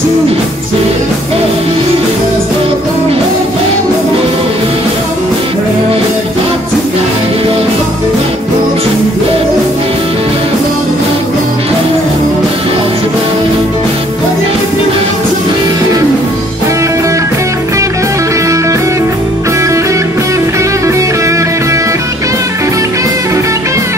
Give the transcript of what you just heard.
to take rain. The